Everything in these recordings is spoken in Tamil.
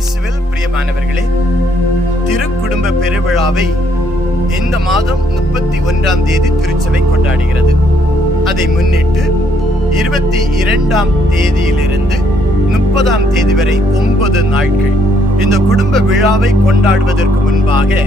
இயேசுவில் பிரியமானவர்களே திருக்குடும்ப பெருவிழாவை இந்த மாதம் முப்பத்தி ஒன்றாம் தேதி திருச்சபை கொண்டாடுகிறது. அதை முன்னிட்டு இருபத்தி இரண்டாம் தேதியிலிருந்து முப்பதாம் தேதி வரை ஒன்பது நாட்கள் இந்த குடும்ப விழாவை கொண்டாடுவதற்கு முன்பாக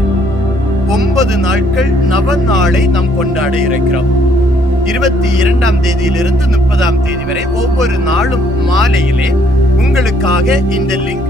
ஒன்பது நாட்கள் நவ நாளை நாம் கொண்டாட இருக்கிறோம். இருபத்தி இரண்டாம் தேதியிலிருந்து முப்பதாம் தேதி வரை ஒவ்வொரு நாளும் மாலையிலே உங்களுக்காக இந்த லிங்க்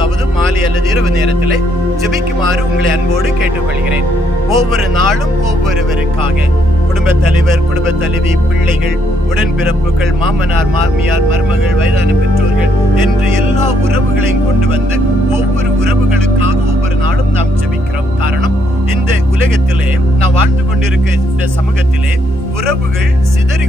அதாவது மாலை அல்லது இரவு நேரத்தில் ஜெபிக்குமாறு உங்களை அன்போடு கேட்டுக்கொள்கிறேன். ஒவ்வொரு நாளும் ஒவ்வொருவருக்காக. குடும்ப தலைவர் குடும்ப தலைவி பிள்ளைகள் உடன்பிறப்புகள் மாமனார் மாமியார் மருமகள் வயதான பெற்றோர்கள் என்று எல்லா உறவுகளையும் கொண்டு வந்து ஒவ்வொரு உறவுகளுக்காக ஒவ்வொரு நாளும் நாம் ஜெபிக்கிறோம். காரணம் இந்த உலகத்திலே நாம் வாழ்ந்து கொண்டிருக்க இந்த சமூகத்திலே உறவுகள் சிதறி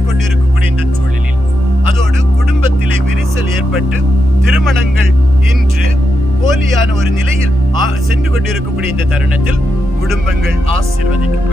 கொண்டிருக்கக்கூடிய இந்த சூழலில். அதோடு குடும்பத்திலே விரிசல் ஏற்பட்டு திருமணங்கள் இன்று முடிந்த இந்த தருணத்தில் குடும்பங்கள் ஆசீர்வதிக்கப்பட